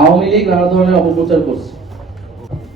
আওয়ামী লীগ নানা ধরনের অপপ্রচার করছে।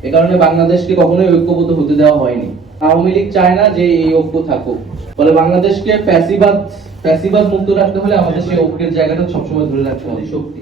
এ কারণে বাংলাদেশকে কখনোই ঐক্যবদ্ধ হতে দেওয়া হয়নি। আওয়ামী লীগ চায় না যে এই ঐক্য থাকুক। ফলে বাংলাদেশকে প্যাসিবাদ প্যাসিবাদ মুক্ত রাখতে হলে আমাদের সেই ঐক্যের জায়গাটা সবসময় ধরে রাখতে হবে। শক্তি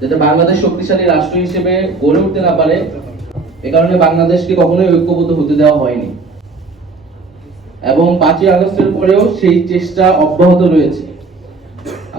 যাতে বাংলাদেশ শক্তিশালী রাষ্ট্র হিসেবে গড়ে উঠতে না পারে, এ কারণে বাংলাদেশকে কখনোই ঐক্যবদ্ধ হতে দেওয়া হয়নি। এবং পাঁচই আগস্টের পরেও সেই চেষ্টা অব্যাহত রয়েছে।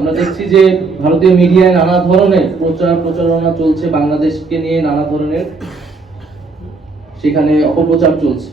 আমরা দেখছি যে ভারতীয় মিডিয়ায় নানা ধরনের প্রচার প্রচারণা চলছে বাংলাদেশকে নিয়ে, নানা ধরনের সেখানে অপপ্রচার চলছে।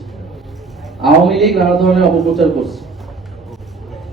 আওয়ামী লীগ নানা ধরনের অপপ্রচার করছে।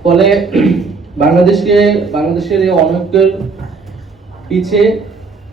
ফলে বাংলাদেশকে, বাংলাদেশের এই অনৈক্যের পিছে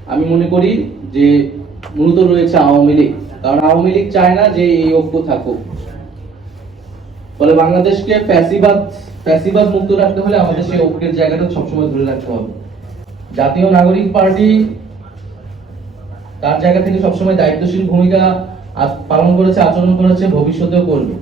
আমি মনে করি যে মূলত রয়েছে আওয়ামী লীগ। কারণ আওয়ামী লীগ চায় না যে এই ঐক্য থাকুক। ফলে বাংলাদেশকে প্যাসিবাদ প্যাসিবাদ মুক্ত রাখতে হলে আমাদের সেই ঐক্যের জায়গাটা সবসময় ধরে রাখতে হবে। জাতীয় নাগরিক পার্টি তার জায়গা থেকে সবসময় দায়িত্বশীল ভূমিকা পালন করেছে, আচরণ করেছে, ভবিষ্যতেও করবে।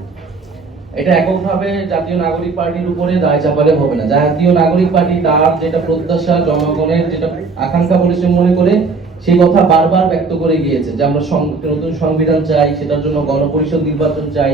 এটা এককভাবে জাতীয় নাগরিক পার্টির উপরে দায় চাপালে হবে না। জাতীয় নাগরিক পার্টি তার যেটা প্রত্যাশা, জনগণের যেটা আকাঙ্ক্ষা সে মনে করে, সেই কথা বারবার ব্যক্ত করে গিয়েছে যে আমরা নতুন সংবিধান চাই, সেটার জন্য গণপরিষদ নির্বাচন চাই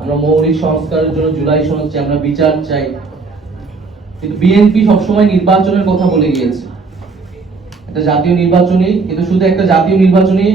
আমরা মৌলিক সংস্কারের জন্য জুলাই সনদ চাই আমরা বিচার চাই। কিন্তু বিএনপি সবসময় নির্বাচনের কথা বলে গিয়েছে। একটা জাতীয় নির্বাচনী, কিন্তু শুধু একটা জাতীয় নির্বাচনী,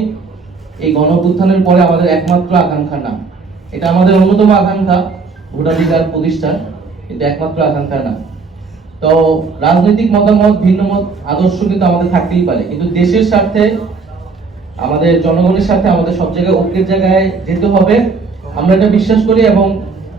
এই গণঅভ্যুত্থানের পরে আমাদের একমাত্র আকাঙ্ক্ষা না। এটা আমাদের অন্যতম আকাঙ্ক্ষা, ভোটাধিকার প্রতিষ্ঠান কিন্তু একমাত্র আকাঙ্ক্ষা না। তো রাজনৈতিক মতামত, ভিন্ন মত, আদর্শ কিন্তু আমাদের থাকতেই পারে। কিন্তু দেশের স্বার্থে, আমাদের জনগণের সাথে আমাদের সব জায়গায় ঐক্যের জায়গায় যেতে হবে। আমরা এটা বিশ্বাস করি এবং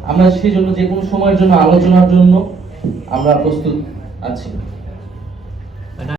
আমরা সেই জন্য যে কোনো সময়ের জন্য, আলোচনার জন্য আমরা প্রস্তুত আছি।